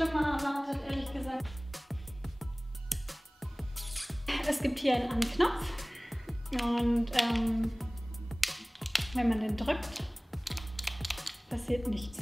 schlimmer erwartet, ehrlich gesagt. Es gibt hier einen Anknopf und ähm, wenn man den drückt, passiert nichts.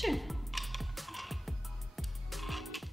Schön.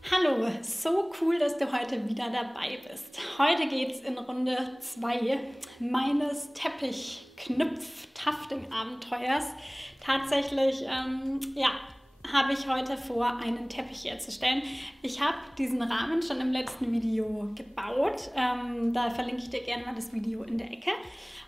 Hallo, so cool, dass du heute wieder dabei bist. Heute geht es in Runde 2 meines Teppich-Knüpf-Tafting-Abenteuers. Tatsächlich, ähm, ja, habe ich heute vor, einen Teppich herzustellen. Ich habe diesen Rahmen schon im letzten Video gebaut. Ähm, da verlinke ich dir gerne mal das Video in der Ecke.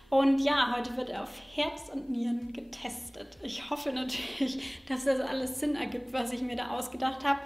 Und ja, heute wird er auf Herz und Nieren getestet. Ich hoffe natürlich, dass das alles Sinn ergibt, was ich mir da ausgedacht habe.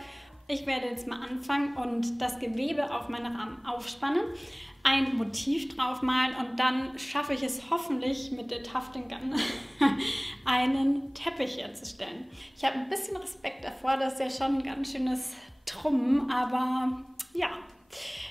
Ich werde jetzt mal anfangen und das Gewebe auf meinen Rahmen aufspannen, ein Motiv draufmalen und dann schaffe ich es hoffentlich mit der Tufting Gun einen Teppich herzustellen. Ich habe ein bisschen Respekt davor, das ist ja schon ein ganz schönes Trumm, aber ja,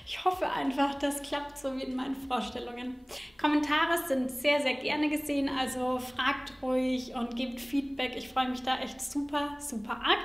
ich hoffe einfach, das klappt so wie in meinen Vorstellungen. Kommentare sind sehr, sehr gerne gesehen, also fragt ruhig und gebt Feedback. Ich freue mich da echt super, super arg.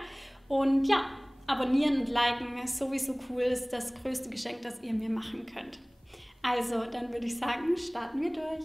Und ja, abonnieren und liken ist sowieso cool, ist das größte Geschenk, das ihr mir machen könnt. Also, dann würde ich sagen, starten wir durch.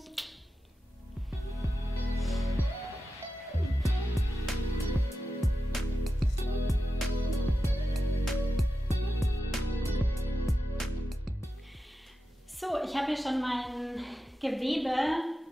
So, ich habe hier schon mein Gewebe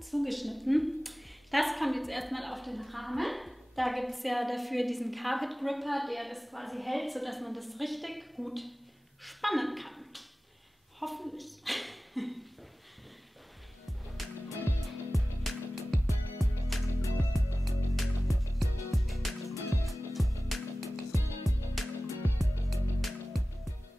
zugeschnitten. Das kommt jetzt erstmal auf den Rahmen. Da gibt es ja dafür diesen Carpet Gripper, der das quasi hält, sodass man das richtig gut spannen kann. Hoffentlich.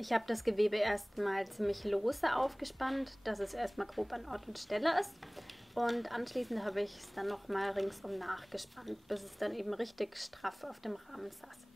Ich habe das Gewebe erstmal ziemlich lose aufgespannt, dass es erstmal grob an Ort und Stelle ist. Und anschließend habe ich es dann nochmal ringsum nachgespannt, bis es dann eben richtig straff auf dem Rahmen saß.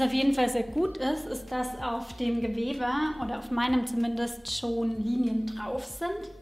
Was auf jeden Fall sehr gut ist, ist, dass auf dem Gewebe oder auf meinem zumindest schon Linien drauf sind.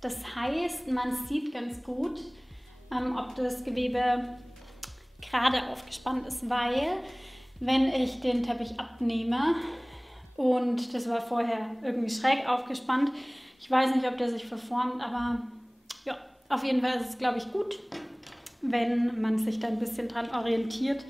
Das heißt, man sieht ganz gut, ähm, ob das Gewebe gerade aufgespannt ist, weil wenn ich den Teppich abnehme und das war vorher irgendwie schräg aufgespannt, ich weiß nicht, ob der sich verformt, aber ja, auf jeden Fall ist es, glaube ich, gut, wenn man sich da ein bisschen dran orientiert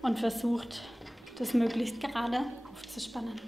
und versucht, das möglichst gerade aufzuspannen.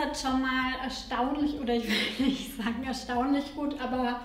hat schon mal erstaunlich, oder ich will nicht sagen erstaunlich gut, aber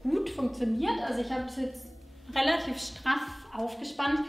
gut funktioniert. Also ich habe es jetzt relativ straff aufgespannt.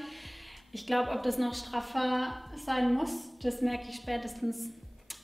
Ich glaube, ob das noch straffer sein muss, das merke ich spätestens,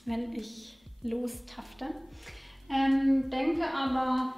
wenn ich lostafte. Ähm, denke aber,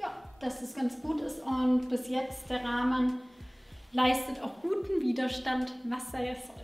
ja, dass es ganz gut ist und bis jetzt der Rahmen leistet auch guten Widerstand, was er jetzt soll.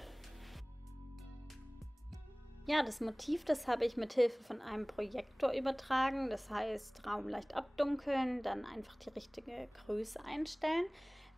Ja, das Motiv, das habe ich mit Hilfe von einem Projektor übertragen. Das heißt, Raum leicht abdunkeln, dann einfach die richtige Größe einstellen,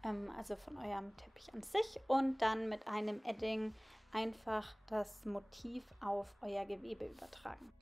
ähm, also von eurem Teppich an sich und dann mit einem Edding einfach das Motiv auf euer Gewebe übertragen.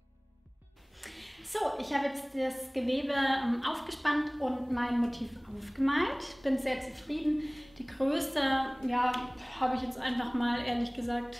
So, ich habe jetzt das Gewebe ähm, aufgespannt und mein Motiv aufgemalt. Bin sehr zufrieden. Die Größe, ja, habe ich jetzt einfach mal ehrlich gesagt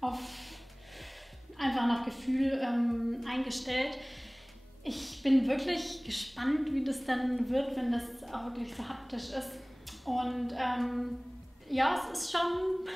auf einfach nach Gefühl ähm, eingestellt. Ich bin wirklich gespannt, wie das dann wird, wenn das auch wirklich so haptisch ist. Und ähm, ja, es ist schon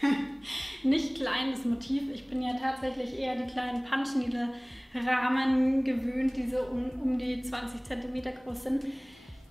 nicht kleines Motiv. Ich bin ja tatsächlich eher die kleinen Punch-Needle-Rahmen gewöhnt, die so um, um die 20 cm groß sind.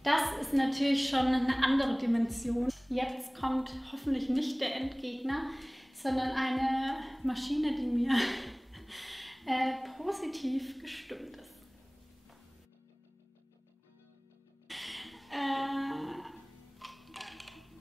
Das ist natürlich schon eine andere Dimension. Jetzt kommt hoffentlich nicht der Endgegner, sondern eine Maschine, die mir äh, positiv gestimmt ist. Äh,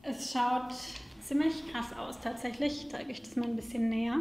es schaut ziemlich krass aus tatsächlich. Ich zeige euch das mal ein bisschen näher.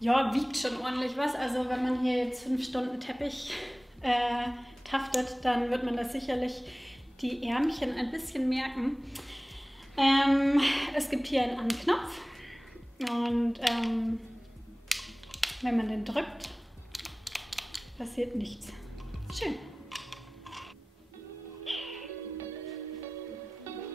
Ja, wiegt schon ordentlich was. Also wenn man hier jetzt fünf Stunden Teppich äh, taftet, dann wird man das sicherlich die Ärmchen ein bisschen merken. Ähm, es gibt hier einen Anknopf und ähm, wenn man den drückt, passiert nichts. Schön.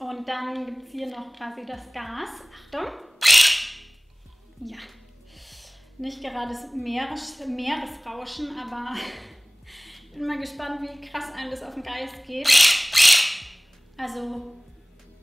Und dann gibt es hier noch quasi das Gas. Achtung. Ja. Nicht gerade Meeres, Meeresrauschen, aber ich bin mal gespannt, wie krass einem das auf den Geist geht. Also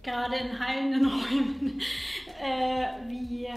gerade in heilenden Räumen, äh, wie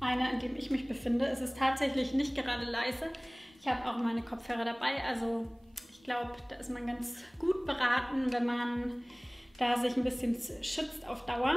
einer, in dem ich mich befinde, ist es tatsächlich nicht gerade leise. Ich habe auch meine Kopfhörer dabei, also ich glaube, da ist man ganz gut beraten, wenn man da sich ein bisschen schützt auf Dauer.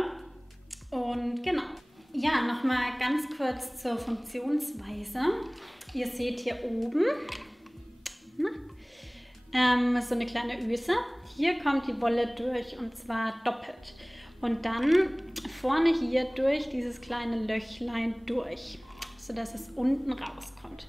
Und genau. Ja, nochmal ganz kurz zur Funktionsweise. Ihr seht hier oben ne, ähm, so eine kleine Öse. Hier kommt die Wolle durch und zwar doppelt. Und dann vorne hier durch dieses kleine Löchlein durch, sodass es unten rauskommt.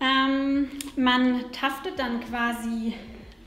Ähm, man taftet dann quasi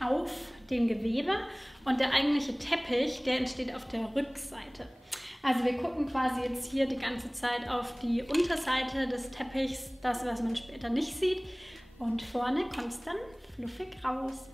auf dem Gewebe und der eigentliche Teppich, der entsteht auf der Rückseite. Also wir gucken quasi jetzt hier die ganze Zeit auf die Unterseite des Teppichs, das, was man später nicht sieht. Und vorne kommt es dann fluffig raus.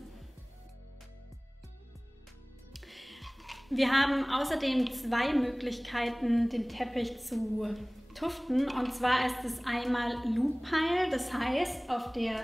Wir haben außerdem zwei Möglichkeiten, den Teppich zu tuften. Und zwar ist es einmal Loop-Pile, das heißt auf der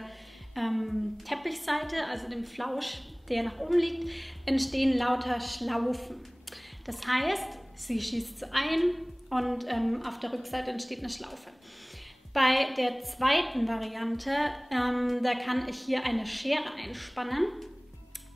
ähm, Teppichseite, also dem Flausch, der nach oben liegt, entstehen lauter Schlaufen. Das heißt, sie schießt so ein und ähm, auf der Rückseite entsteht eine Schlaufe. Bei der zweiten Variante, ähm, da kann ich hier eine Schere einspannen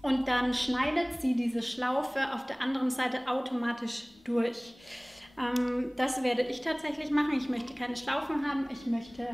und dann schneidet sie diese Schlaufe auf der anderen Seite automatisch durch. Ähm, das werde ich tatsächlich machen. Ich möchte keine Schlaufen haben. Ich möchte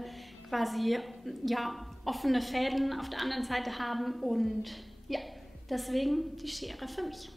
quasi ja, offene Fäden auf der anderen Seite haben und ja, deswegen die Schere für mich.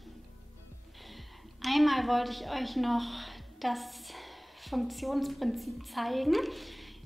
Einmal wollte ich euch noch das Funktionsprinzip zeigen.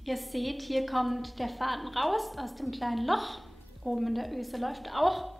Ihr seht, hier kommt der Faden raus aus dem kleinen Loch. Oben in der Öse läuft auch.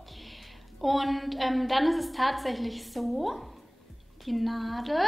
Und ähm, dann ist es tatsächlich so, die Nadel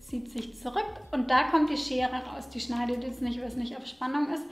zieht sich zurück und da kommt die Schere raus. Die schneidet jetzt nicht, weil es nicht auf Spannung ist,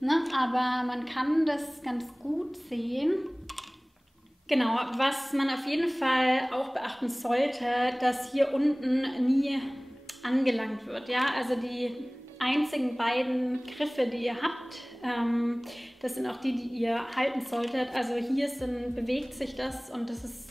ne? aber man kann das ganz gut sehen. Genau, was man auf jeden Fall auch beachten sollte, dass hier unten nie angelangt wird. Ja, also die einzigen beiden Griffe, die ihr habt, ähm, das sind auch die, die ihr halten solltet. Also hier sind, bewegt sich das und das ist,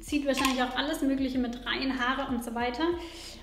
zieht wahrscheinlich auch alles Mögliche mit rein, Haare und so weiter.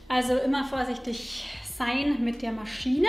Also immer vorsichtig sein mit der Maschine.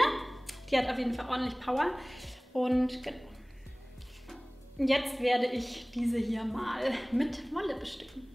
Die hat auf jeden Fall ordentlich Power. Und genau. Jetzt werde ich diese hier mal mit Wolle bestücken.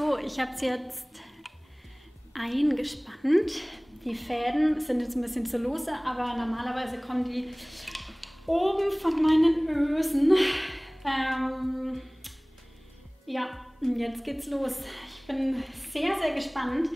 So, ich habe es jetzt eingespannt. Die Fäden sind jetzt ein bisschen zu lose, aber normalerweise kommen die oben von meinen Ösen. Ähm, ja, jetzt geht's los. Ich bin sehr, sehr gespannt.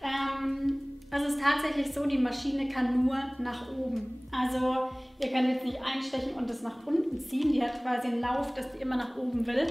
Ähm, also es ist tatsächlich so, die Maschine kann nur nach oben. Also ihr könnt jetzt nicht einstechen und das nach unten ziehen. Die hat quasi einen Lauf, dass die immer nach oben will.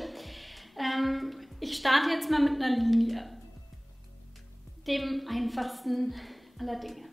Ähm, ich starte jetzt mal mit einer Linie. Dem einfachsten aller Dinge.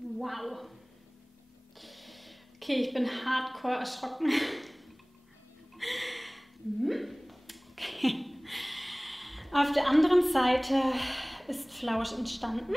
Wow. Okay, ich bin hardcore erschrocken. Hm? Okay. Auf der anderen Seite ist Flausch entstanden.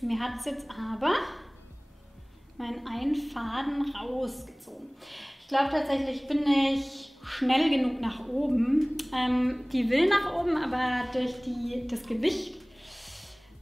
Mir hat es jetzt aber meinen einen Faden rausgezogen. Ich glaube tatsächlich bin ich schnell genug nach oben. Ähm, die will nach oben, aber durch die, das Gewicht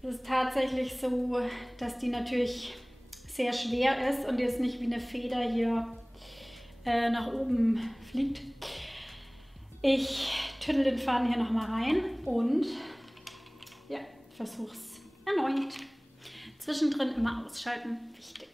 ist es tatsächlich so, dass die natürlich sehr schwer ist und jetzt nicht wie eine Feder hier äh, nach oben fliegt. Ich tüttel den Faden hier nochmal rein und ja, versuche es erneut. Zwischendrin immer ausschalten, wichtig.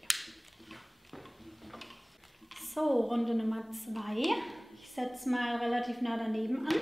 So, Runde Nummer zwei. Ich setze mal relativ nah daneben an.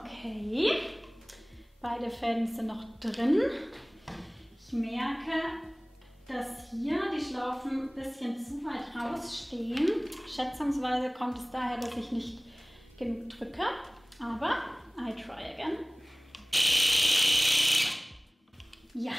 Okay, beide Fäden sind noch drin. Ich merke, dass hier die Schlaufen ein bisschen zu weit rausstehen. Schätzungsweise kommt es daher, dass ich nicht genug drücke, aber I try again. Ja,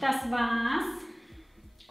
das war's.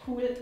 Cool.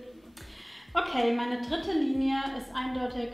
Okay, meine dritte Linie ist eindeutig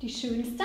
die schönste.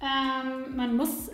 Ähm, man, muss,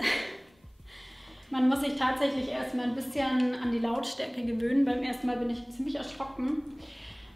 man muss sich tatsächlich erstmal ein bisschen an die Lautstärke gewöhnen. Beim ersten Mal bin ich ziemlich erschrocken.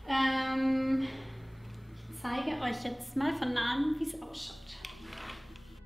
Ähm, ich zeige euch jetzt mal von nahem, wie es ausschaut.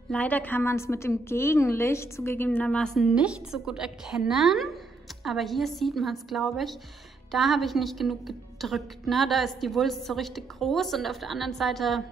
Leider kann man es mit dem Gegenlicht zugegebenermaßen nicht so gut erkennen. Aber hier sieht man es, glaube ich. Da habe ich nicht genug gedrückt. Ne? Da ist die Wulst so richtig groß und auf der anderen Seite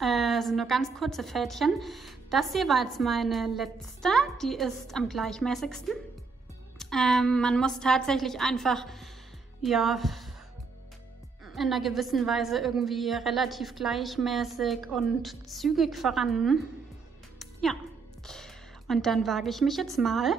äh, sind nur ganz kurze Fädchen. Das hier war jetzt meine letzte. Die ist am gleichmäßigsten. Ähm, man muss tatsächlich einfach, ja, in einer gewissen Weise irgendwie relativ gleichmäßig und zügig voran ja, und dann wage ich mich jetzt mal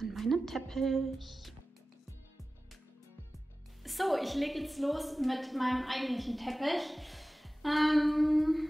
an meinen Teppich. So, ich lege jetzt los mit meinem eigentlichen Teppich. Ähm,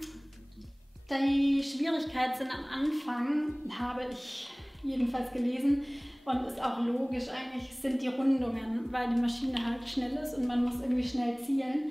die Schwierigkeit sind am Anfang, habe ich jedenfalls gelesen, und ist auch logisch eigentlich, sind die Rundungen, weil die Maschine halt schnell ist und man muss irgendwie schnell zielen.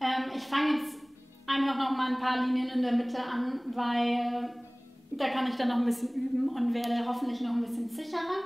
Ähm, ich fange jetzt einfach noch mal ein paar Linien in der Mitte an, weil da kann ich dann noch ein bisschen üben und werde hoffentlich noch ein bisschen sicherer.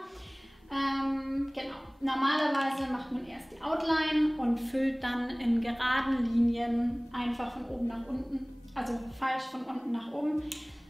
Ähm, genau. Normalerweise macht man erst die Outline und füllt dann in geraden Linien einfach von oben nach unten, also falsch von unten nach oben,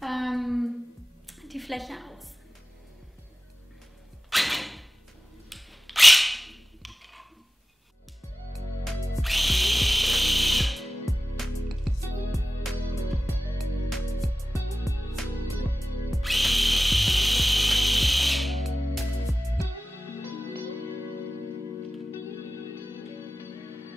ähm, die Fläche aus.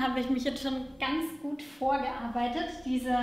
Habe ich mich jetzt schon ganz gut vorgearbeitet. Diese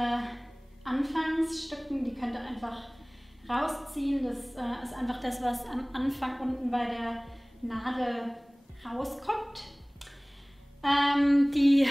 Anfangsstücken, die könnt ihr einfach rausziehen. Das äh, ist einfach das, was am Anfang unten bei der Nadel rauskommt. Ähm, die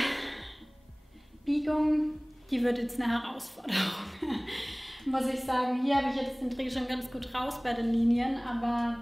Biegung, die wird jetzt eine Herausforderung. Muss ich sagen, hier habe ich jetzt den Dreh schon ganz gut raus bei den Linien, aber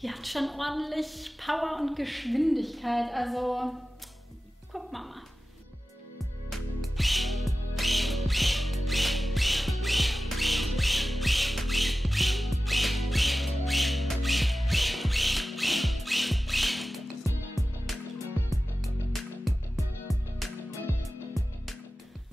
die hat schon ordentlich Power und Geschwindigkeit. Also Guck Mama.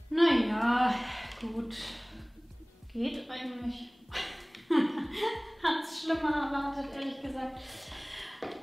Naja, gut. Geht eigentlich. Hat's schlimmer erwartet, ehrlich gesagt.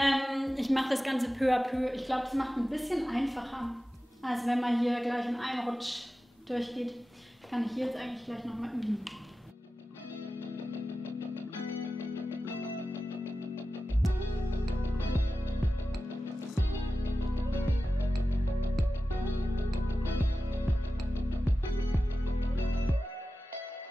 Ähm, ich mache das Ganze peu à peu. Ich glaube, es macht ein bisschen einfacher, als wenn man hier gleich in einem Rutsch durchgeht. Kann ich hier jetzt eigentlich gleich nochmal üben.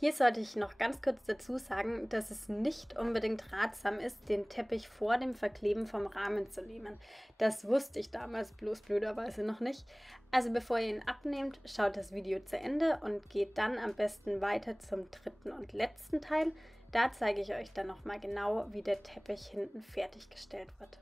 Hier sollte ich noch ganz kurz dazu sagen, dass es nicht unbedingt ratsam ist, den Teppich vor dem Verkleben vom Rahmen zu nehmen. Das wusste ich damals bloß blöderweise noch nicht. Also bevor ihr ihn abnehmt, schaut das Video zu Ende und geht dann am besten weiter zum dritten und letzten Teil. Da zeige ich euch dann nochmal genau, wie der Teppich hinten fertiggestellt wird.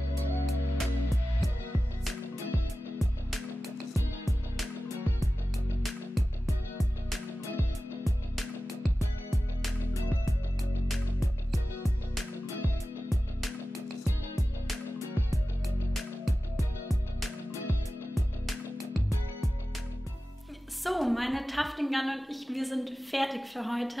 So, meine Tafting Gun und ich, wir sind fertig für heute.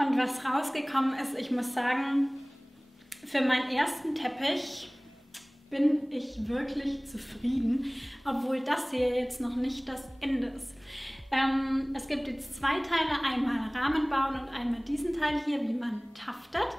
Und was rausgekommen ist, ich muss sagen, für meinen ersten Teppich bin ich wirklich zufrieden, obwohl das hier jetzt noch nicht das Ende ist. Ähm, es gibt jetzt zwei Teile, einmal Rahmen bauen und einmal diesen Teil hier, wie man taftet.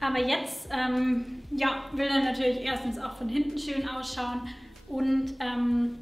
Aber jetzt ähm, ja, will er natürlich erstens auch von hinten schön ausschauen und ähm,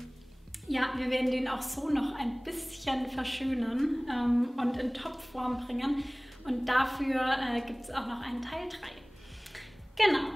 ja, wir werden den auch so noch ein bisschen verschönern ähm, und in Topform bringen. Und dafür äh, gibt es auch noch einen Teil 3. Genau.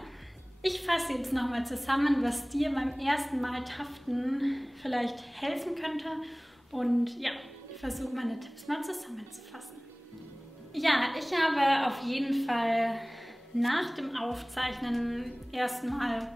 Ich fasse jetzt nochmal zusammen, was dir beim ersten Mal Taften vielleicht helfen könnte. Und ja, ich versuche meine Tipps mal zusammenzufassen. Ja, ich habe auf jeden Fall nach dem Aufzeichnen erstmal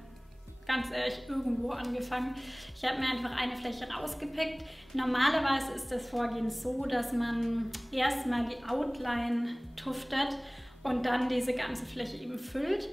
ganz ehrlich irgendwo angefangen. Ich habe mir einfach eine Fläche rausgepickt. Normalerweise ist das Vorgehen so, dass man erstmal die Outline tuftet und dann diese ganze Fläche eben füllt.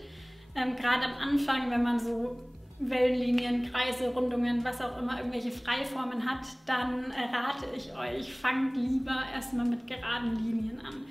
Ähm, Gerade am Anfang, wenn man so Wellenlinien, Kreise, Rundungen, was auch immer, irgendwelche Freiformen hat, dann rate ich euch, fangt lieber erstmal mit geraden Linien an.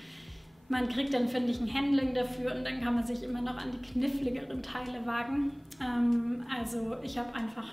Man kriegt dann, finde ich, ein Handling dafür und dann kann man sich immer noch an die kniffligeren Teile wagen. Ähm, also ich habe einfach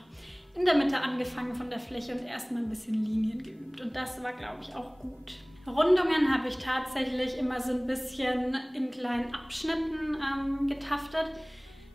in der Mitte angefangen von der Fläche und erstmal ein bisschen Linien geübt. Und das war, glaube ich, auch gut. Rundungen habe ich tatsächlich immer so ein bisschen in kleinen Abschnitten ähm, getaftet,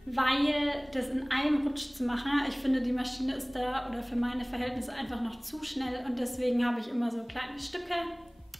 weil das in einem Rutsch zu machen, ich finde, die Maschine ist da oder für meine Verhältnisse einfach noch zu schnell und deswegen habe ich immer so kleine Stücke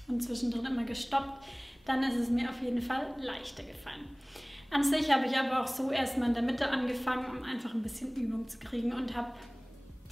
und zwischendrin immer gestoppt dann ist es mir auf jeden Fall leichter gefallen. An sich habe ich aber auch so erstmal in der Mitte angefangen, um einfach ein bisschen Übung zu kriegen und habe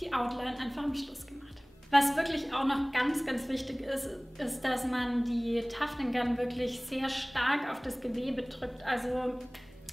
die Outline einfach am Schluss gemacht. Was wirklich auch noch ganz, ganz wichtig ist, ist, dass man die Tafting Gun wirklich sehr stark auf das Gewebe drückt. Also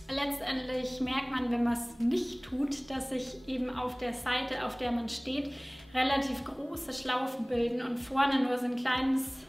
letztendlich merkt man, wenn man es nicht tut, dass sich eben auf der Seite, auf der man steht, relativ große Schlaufen bilden und vorne nur so ein kleines,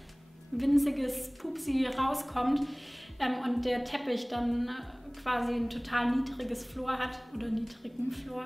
winziges Pupsi rauskommt ähm, und der Teppich dann äh, quasi ein total niedriges Flor hat oder niedrigen Flor.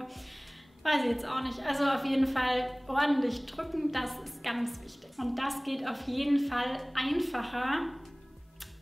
Weiß ich jetzt auch nicht. Also auf jeden Fall ordentlich drücken, das ist ganz wichtig. Und das geht auf jeden Fall einfacher,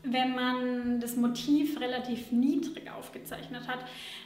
wenn man das Motiv relativ niedrig aufgezeichnet hat.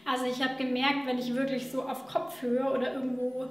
Also ich habe gemerkt, wenn ich wirklich so auf Kopfhöhe oder irgendwo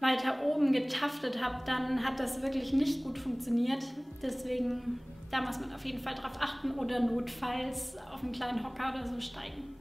weiter oben getaftet habe, dann hat das wirklich nicht gut funktioniert. Deswegen, da muss man auf jeden Fall drauf achten oder notfalls auf einen kleinen Hocker oder so steigen.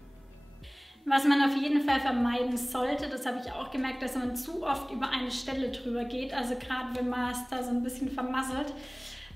Was man auf jeden Fall vermeiden sollte, das habe ich auch gemerkt, dass man zu oft über eine Stelle drüber geht. Also gerade wenn man es da so ein bisschen vermasselt,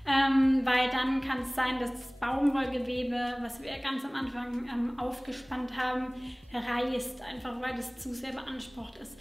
ähm, weil dann kann es sein, dass das Baumwollgewebe, was wir ganz am Anfang ähm, aufgespannt haben, reißt, einfach weil das zu sehr beansprucht ist.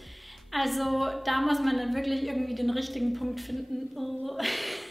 Also da muss man dann wirklich irgendwie den richtigen Punkt finden. Oh.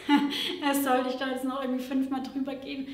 sollte ich da jetzt noch irgendwie fünfmal drüber gehen.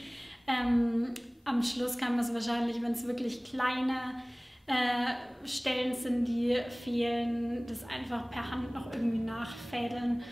Ähm, am Schluss kann man es wahrscheinlich, wenn es wirklich kleine äh, Stellen sind, die fehlen, das einfach per Hand noch irgendwie nachfädeln.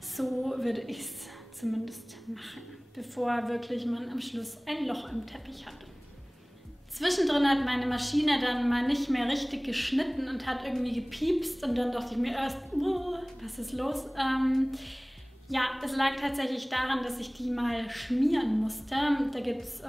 So würde ich es zumindest machen, bevor wirklich man am Schluss ein Loch im Teppich hat. Zwischendrin hat meine Maschine dann mal nicht mehr richtig geschnitten und hat irgendwie gepiepst und dann dachte ich mir erst, oh, was ist los? Ähm, ja, es lag tatsächlich daran, dass ich die mal schmieren musste. Da gibt es äh,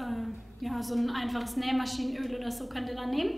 ja, so ein einfaches Nähmaschinenöl oder so, könnt ihr da nehmen.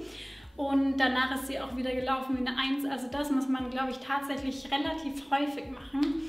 Und danach ist sie auch wieder gelaufen wie eine Eins. Also das muss man, glaube ich, tatsächlich relativ häufig machen.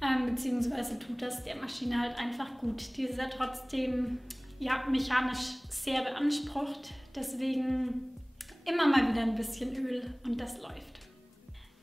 Ähm, beziehungsweise tut das der Maschine halt einfach gut. Die ist ja trotzdem ja, mechanisch sehr beansprucht. Deswegen immer mal wieder ein bisschen Öl und das läuft.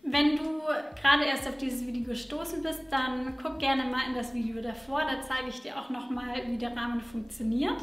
Wenn du gerade erst auf dieses Video gestoßen bist, dann guck gerne mal in das Video davor. Da zeige ich dir auch nochmal, wie der Rahmen funktioniert.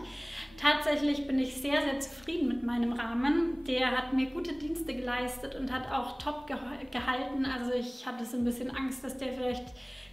Tatsächlich bin ich sehr, sehr zufrieden mit meinem Rahmen. Der hat mir gute Dienste geleistet und hat auch top gehalten. Also ich hatte so ein bisschen Angst, dass der vielleicht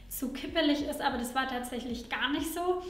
zu kippelig ist, aber das war tatsächlich gar nicht so.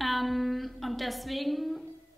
Ähm, und deswegen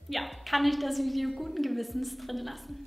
ja, kann ich das Video guten Gewissens drin lassen.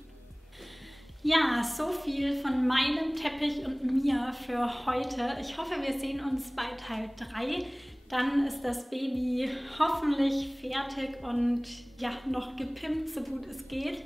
Ja, so viel von meinem Teppich und mir für heute. Ich hoffe, wir sehen uns bei Teil 3. Dann ist das Baby hoffentlich fertig und ja, noch gepimpt, so gut es geht.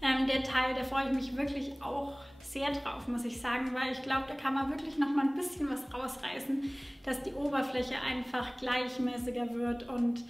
Ähm, der Teil, da freue ich mich wirklich auch sehr drauf, muss ich sagen, weil ich glaube, da kann man wirklich noch mal ein bisschen was rausreißen, dass die Oberfläche einfach gleichmäßiger wird und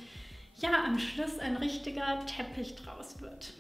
ja, am Schluss ein richtiger Teppich draus wird.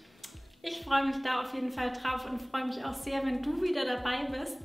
Ich freue mich da auf jeden Fall drauf und freue mich auch sehr, wenn du wieder dabei bist.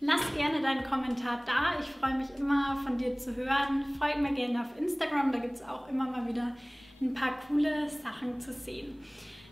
Lass gerne deinen Kommentar da. Ich freue mich immer von dir zu hören. Folge mir gerne auf Instagram, da gibt es auch immer mal wieder ein paar coole Sachen zu sehen.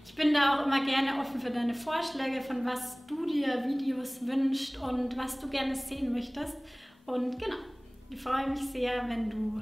Ich bin da auch immer gerne offen für deine Vorschläge, von was du dir Videos wünschst und was du gerne sehen möchtest. Und genau, ich freue mich sehr, wenn du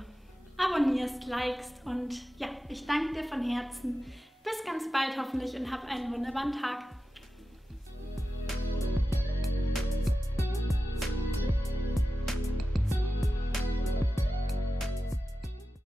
abonnierst, likest und ja, ich danke dir von Herzen. Bis ganz bald hoffentlich und hab einen wunderbaren Tag.